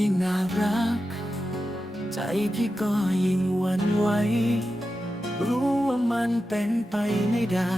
ยิ่งน่ารัก ใจพี่ก็ยิ่งหวั่นไหวรู้ว่ามันเป็นไปไม่ได้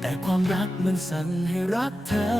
แต่ความรักมันสั่งให้รักเธอ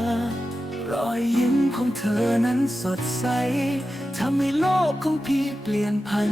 รอยยิ้มของเธอนั้นสดใสทำให้โลกของพี่เปลี่ยนพัน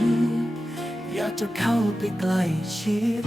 อยากจะเข้าไปใกล้ชิด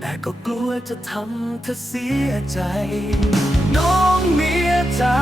แต่ก็กลัวจะทำเธอเสียใจ น้องเมียจ๋า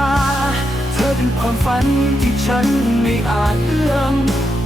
อเป็นความฝันที่ฉันไม่อาจเอื้อม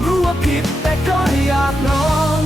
รู้ว่าผิดแต่ก็อยากลอง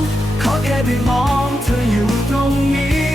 ขอแค่ได้มองเธออยู่ตรงนี้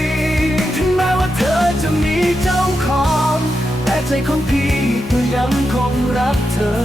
ถึงแม้ว่าเธอจะมีเจ้าของ แต่ใจของพี่ก็ยังคงรักเธอ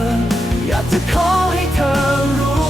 อยากจะขอให้เธอรู้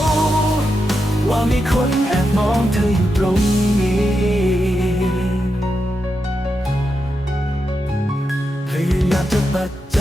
ว่ามีคนแอบมองเธออยู่ตรงนี้พยายามจะปัดใจ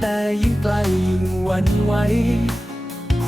แต่ยิ่งไกลยิ่งหวั่นไหว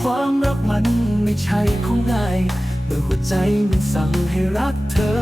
ความรักมันไม่ใช่ของง่ายเมื่อหัวใจมันสั่งให้รักเธอ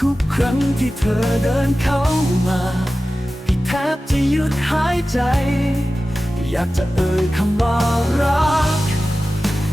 ทุกครั้งที่เธอเดินเข้ามาพี่แทบจะหยุดหายใจ อยากจะเอ่ยคำว่ารัก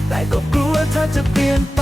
แต่ก็กลัวเธอจะเปลี่ยนไป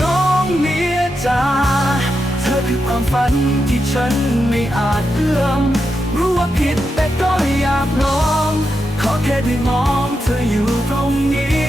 น้องเมียจ๋าเธอคือความฝันที่ฉันไม่อาจเอื้อม รู้ว่าผิดแต่ก็อยากลอง ขอแค่ได้มองเธออยู่ตรงนี้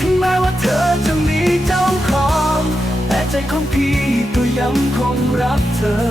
ถึงแม้ว่าเธอจะมีเจ้าของ แต่ใจของพี่ก็ยังคงรักเธอ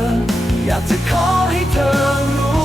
อยากจะขอให้เธอรู้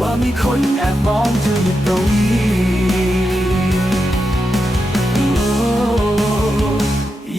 ว่ามีคนแอบมองเธออยู่ตรงนี้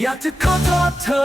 อยากจะขอโทษเธอ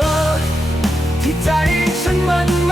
ที่ใจฉันมัน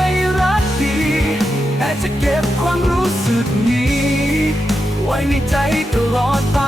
ในใจตลอดไป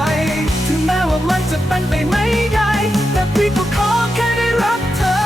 ถึงแม้ว่ามันจะเป็นไปไม่ได้ แต่พี่ก็ขอแค่ได้รักเธอ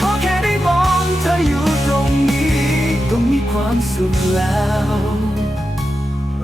ขอแค่ได้มองเธออยู่ตรงนี้ ก็มีความสุขแล้ว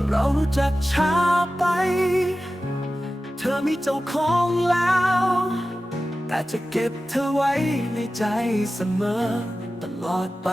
เรารู้จักช้าไป เธอมีเจ้าของแล้ว แต่จะเก็บเธอไว้ในใจเสมอตลอดไป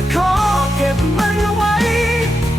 จะขอเก็บมันเอาไว้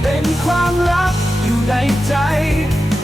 เป็นความลับอยู่ในใจ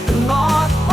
ตลอดไป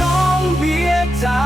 น้องเบียร์จา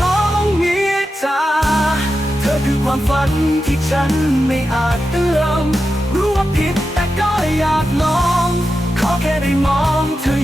น้องเมียจ๋าเธอคือความฝันที่ฉันไม่อาจเอื้อมรู้ว่าผิดแต่ก็อยากลอง ขอแค่ได้มองเธอ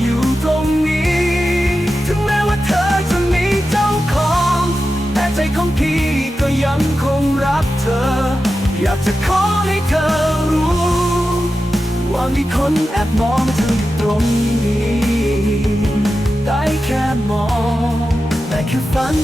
ากจะขอให้เธอรู้ ว่ามีคนแอบมองเธออยู่ตรงนี้ ได้แค่มอง แต่แค่ฝัน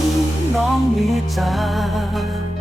น้องมีใจา